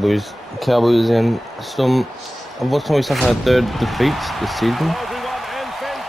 Cowboys, Cowboys and Storm unfortunately suffered a third defeat this season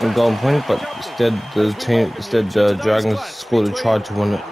in Golden Point, but instead the team, instead the Dragons scored a try to win it.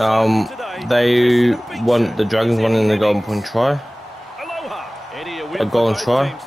Um, they won. The Dragons won in the Golden Point try. A goal and try.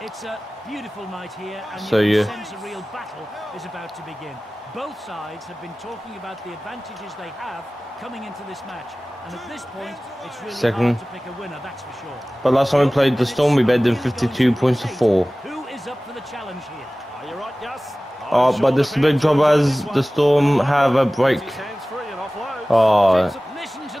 It's a beautiful night here, and So, yeah. sense a real battle is about to begin. Both sides have been talking about the advantages they have coming into this match, and at this point, it's really Second. hard to pick a winner, that's for sure. But last time we played the Storm, we bet them 52 points to four. Who is up for the challenge here? Are you right, Gus? Uh, but this big trouble as the Storm have a break. Hands free and offload. Oh, Listen to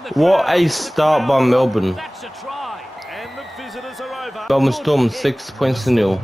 the what a start by. Melbourne. That's a try. And the visitors are over. Melbourne Storm six points to nil.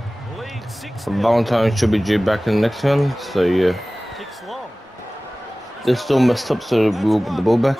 Valentine should be due back in the next one, so yeah. Kicks long. This still messed up, so we'll get the ball back.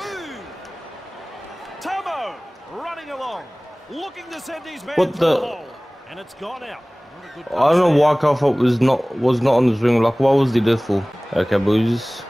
Tamo running along, looking to send his man What the- hole, and it's gone out. Not a good I don't know why Carthop was not was not on the swing. Like, what was he there for? Okay, boys.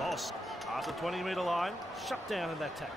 Bosk past the 20 metre line, shut down in that tackle.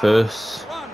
First. Run.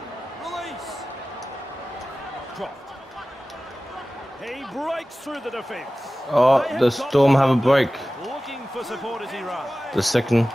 He breaks through the defence. Oh, the Storm have a break. Looking for support as he runs. The second.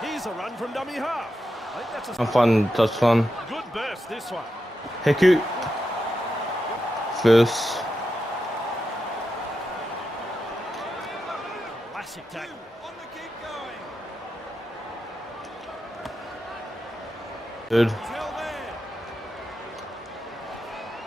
Here's a run from dummy half. I think that's a I'm fine, touch one. good burst, this one. Heku. First. Classic tackle. Third.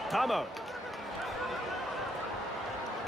Tamo.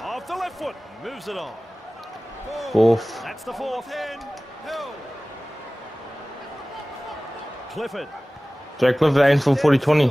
Off the left foot. Moves it on. Fourth. That's the fourth. Clifford. Jake Clifford aims for 40 20.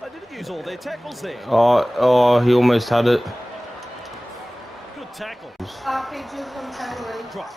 They didn't use all their tackles there. Oh, oh, he almost had it. Good tackle. Drop. Drop.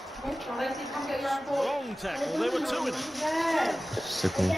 Wrong tackle. There were two in it. Second.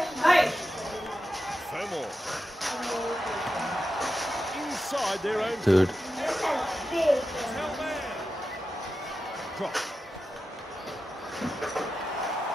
Fermor. Inside their own. Third. Drop.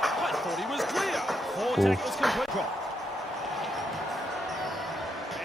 I thought he was clear. Four Fourth. tackles complete. Drop.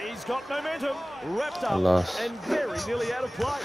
He's got momentum. Wrapped up Alas. and very nearly out of play.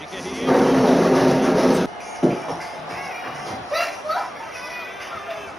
You can hear.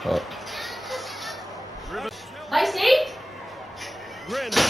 Oh, Granville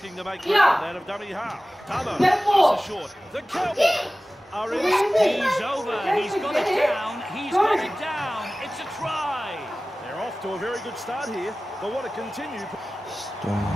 looking to make Yeah. ground out of dummy half. Tamo. Get four. short. The Cowboys are in. He's over. He's got it down. He's got it down. It's a try. They're off to a very good start here. They want to continue. Storm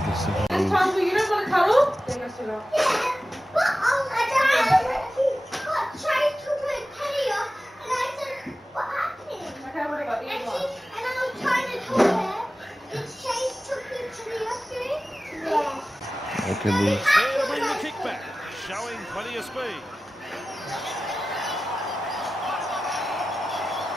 Boys. There to bring the kick back. Showing plenty of speed.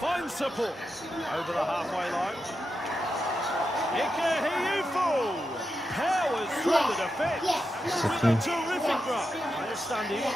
Finds support. Over the halfway line. Ika Hiufu powers through the defence with a terrific run. Have stunned him.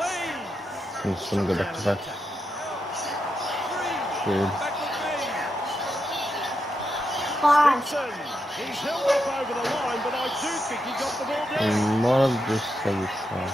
Lee. I'm just gonna go back to back. Third. Stinson. He's held up over the line, but I do think he got the ball down. We might have just had this one.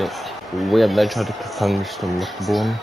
Yep. We have they tried to punish them with the ball.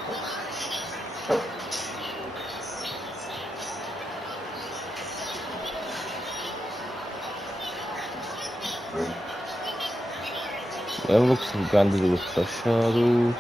It looks like Gandhi with the shadow.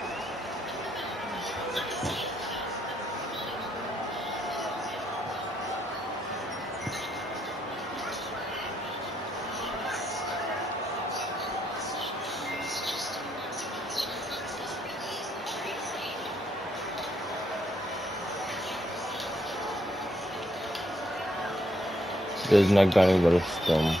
There's not Gandhi but a storm.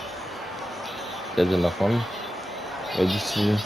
Enough one. Wait, this is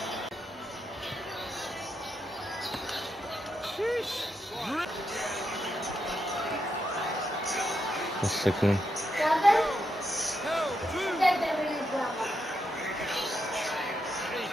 That's sickening. He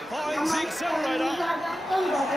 finds the accelerator.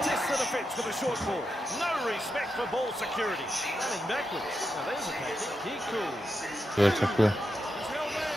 Tests the defence with a short ball. No respect for ball security. Running backwards. Now there's a tactic. He cools. Good tackle.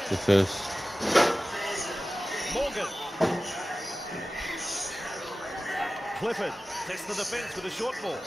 The first. Morgan. Clifford tests the defence with a short ball.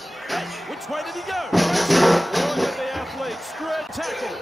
Which way did he go? At the athlete. Straight tackle.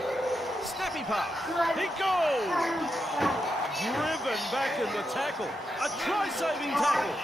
Snappy pass. He goes. Driven back in the tackle. A try-saving tackle.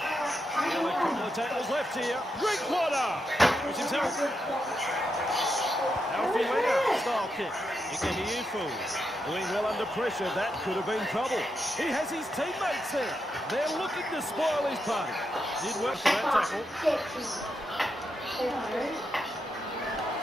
A couple of tackles left here. Drinkwater. Push himself. Alfie Langer style kick. Ikehiufu doing well under pressure. That could have been trouble. He has his teammates there. They're looking to spoil his party. Did work for that tackle.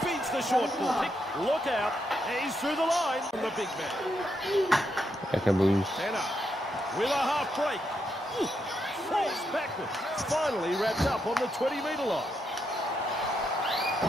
Feeds the short ball. Kick. Look out. He's through the line. On the big man. Echoes. Tanner with a half break. Falls backward. Finally wrapped up on the 20 metre line.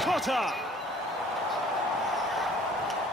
Cotter.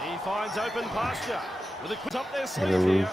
He finds open pasture with a quick up their sleeve here.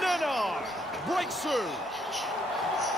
Nana breaks through.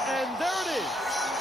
And there it is.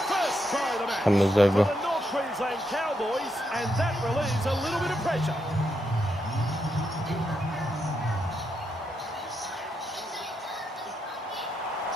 First try of the match. Hammers for over. the North Queensland Cowboys, and that relieves a little bit of pressure.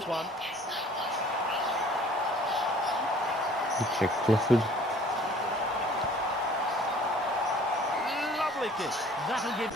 One. Check Clifford. Lovely kick. That'll give...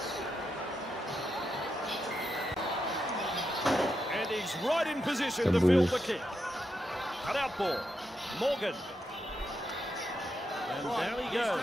And he's right in position to Good field the kick. Cut out ball. Morgan. And down he goes.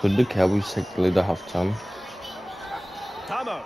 Could the Cowboys take the lead at halftime? Tamo.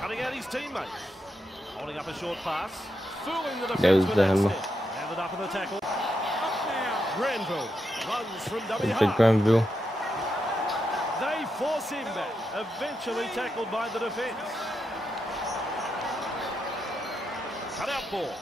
Cutting out his teammates. Holding up a short pass. Fooling the defence There's with the that Handed up in the tackle. Granville runs from dummy Big half. Granville. They force him back. Eventually tackled by the defence. Cut out ball.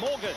Morgan.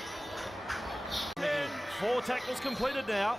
Four tackles completed now.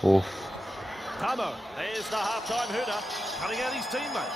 Fourth. Tamo, there's the half-time hooter, cutting out his teammate.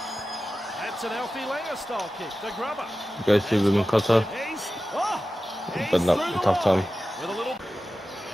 That's an Alfie Langer style kick, the grubber. Goes to Reuben Cotter. Oh, But not the tough time. With a little,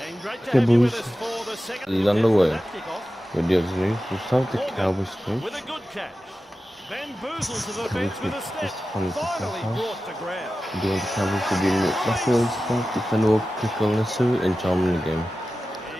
and great to have you with us for the second He's attempt underway. that. With the other news, we start the Cowboys. With a good catch. Bamboozles the defence with a step. The Finally brought to ground. Doing the Cowboys to be in the Buffaloes, defend all kick on the suit and charm in the game.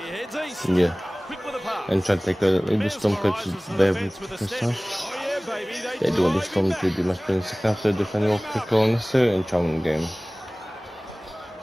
He heads east. Yeah. Quick with a pass. And try to take the lead. The Storm coach is the there with with a this step. time. Oh they do want the Storm to do much better in the second half to defend all kick on the suit and charm in the game.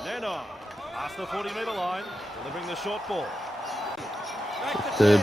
Nana, past the 40 metre line, delivering the short ball. Third.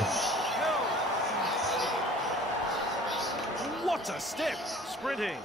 What a step! Sprinting.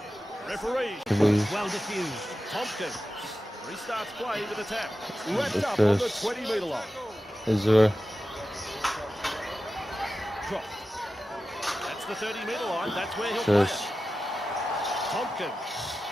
Referee. Well diffused. Tompkins. Restarts play with a tap. Wrapped up on the first. 20 metre line. Israel. Drop. That's the 30 metre line. That's where he'll play First. Tompkins.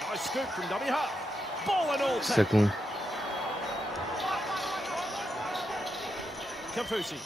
Nice scoop from dummy half. Ball and all. Second. Kafusi.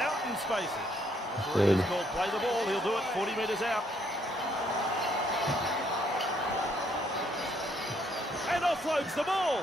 Out in spaces. Called play the ball. He'll do it 40 metres out. And offloads the ball.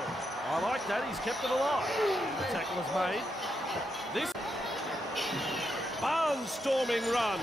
I like that. He's kept it alive. The tackle is made. This barnstorming run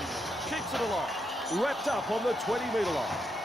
keeps it alive. Wrapped up on the 20 metre line.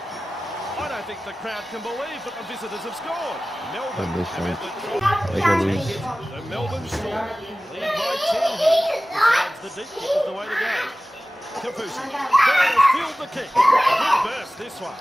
I don't think the crowd can believe that the visitors have scored. Melbourne That'd have entered They can lose. the Melbourne Storm lead by 10 here. The deep kick is the way to go. Kafusi. There to field the kick. Good burst this one.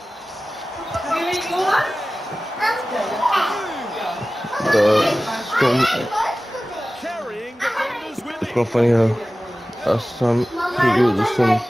The Storm. Carrying defenders with It's funny how last time he was the Storm.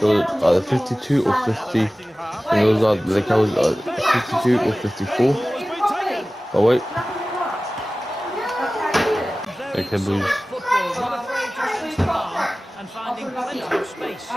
It either 52 or 50. And it was either the Cowboys uh, 52 or 54. Ball has been taken. Oh wait. Very Okay, solid boys. football, not afraid to chase the ball and finding plenty of space. The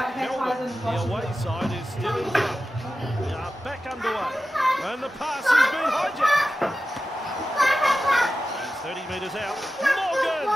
away side is still in front. They are. And the pass. He's 30 metres out. Morgan!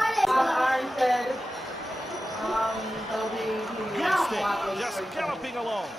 Good step, just galloping along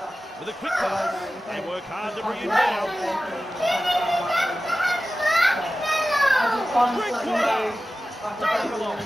with a quick pass. They work hard to bring him down. Quick corner. Down along.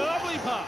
Lovely pass.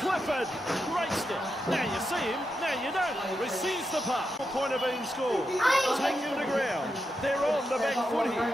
Clifford, great step. Now you see him, now you don't. Receives the pass. Point of being scored. Taking to ground. They're on the back foot here.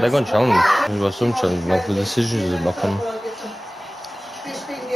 They're going to challenge. We've got some challenge. Not the decisions are not on.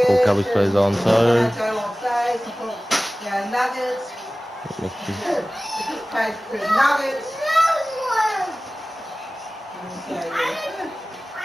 Paul Cabbage plays on side. Yeah, nuggets. Lucky. Plays for nuggets.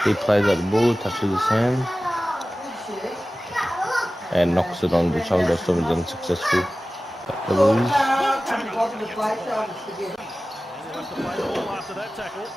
He plays at the ball, touches his hand, and knocks it on the shoulder, so it's unsuccessful. The Blues. He'll to play the ball after that tackle.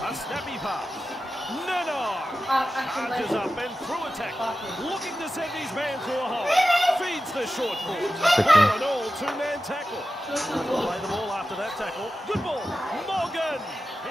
A snappy pass. Nenard charges up and through attack. Looking to send his man through a hole. Feeds the short ball. Second. All all, two-man tackle. Play the ball after that tackle. Good ball. Morgan.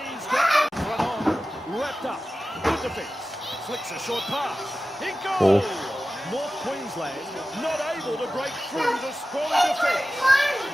He's got the front on. Wrapped up. Good defence. Flicks a short pass. He goes. Fourth. North Queensland not able to break through the strong defence.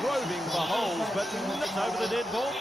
Probing for holes, but it's over the dead ball.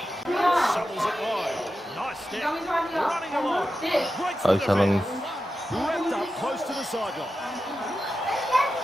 Shovels it wide. Nice step. Running along. Great Oh, for he's having defence. Wrapped up close to the sideline.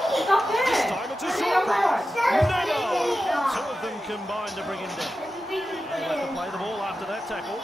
It's not there. This time it's a short pass. Two of them combined to bring him down. He'll have to play the ball after that tackle.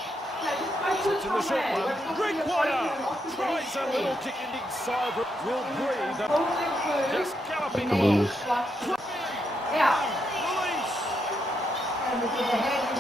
Sits in the short one. Drinkwater tries a little kick inside. Will breathe. Just galloping the along. Blues. Yeah. Release.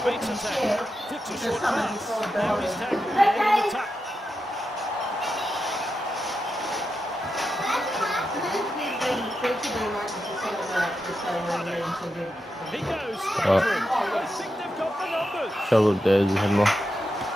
Beats attack. Flips a short pass. Now he's tackled. And in the tuck. He goes straight Oh. through. I think they've got the numbers. Shoulder there's the head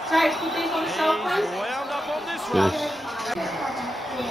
Sorry, put these on the shelf, He's please. wound up on this one. With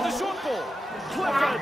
the short ball. Clifford.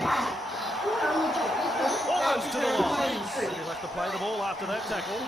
Almost to the line. He'll have to play the ball after that tackle.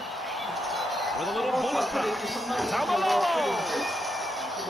With a little bullet pass. Taumalolo.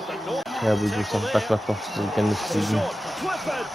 The Yeah, we do some back back off again this to season. short. Clifford.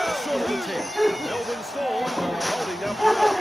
Just short of the tip. Melbourne Storm holding up well.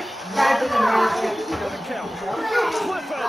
With a count. Clifford.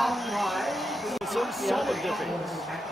Some solid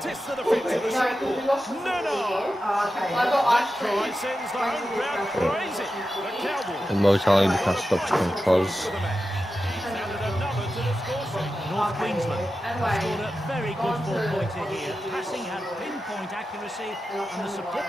Test the defence of the ball. No, no. I got ice Try cream. sends the home crowd crazy. The Cowboys. And most only the can't stop controls. for the match. He's added another to the score sheet. North Queensland scored a very good four-pointer here. Passing had pinpoint accuracy and the support.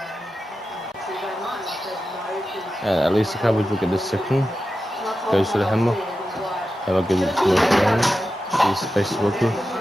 At least the Cabbage will get this second. Goes to the hammer. Have a good to. He's space to work with.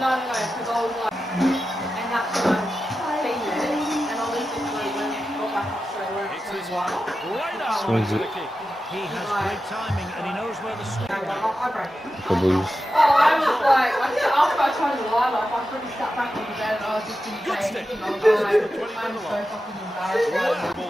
No, no, no, because I was like, and that's when I seen it, and I was just like, when I got back up straight away, It's was like, Right up Swings it. the. He has great timing and he knows where the swing. I I broke it. The Blues. Oh, I was like, I did after I tried to lie, like I pretty sat back on the bed and I was just didn't Good say step. I was like, Just the 20 I'm so fucking embarrassed.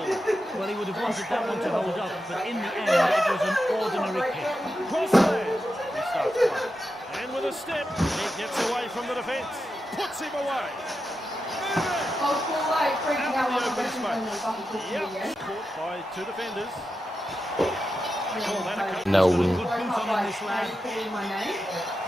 Well, he would have wanted that one to hold up, but in the end, it was an ordinary kick. Crossland. He starts play. And with a step, he gets away from the defence. Puts him away. I was full like freaking out Out the I open space. the fucking kitchen Yep. Caught by two defenders. Call that a cut. No win. boots on in this lad. calling my name.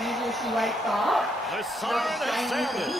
Usually she wakes up, The siren has sounded.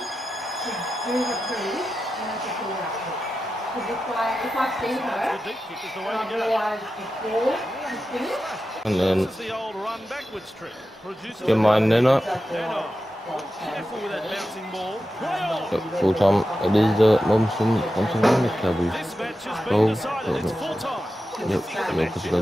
To do her poo, and then she pull out. Because if I, if I see her, The deep kick is the way and I realise before she's finished, And then This is the old run backwards trick. Produces get my Nena. Neno. Careful with that bouncing ball. Play on. At full time. It is uh, the momentum onto the Cabbage. This match has Oh, been decided. It's oh, full time. Yep. Look at the back into the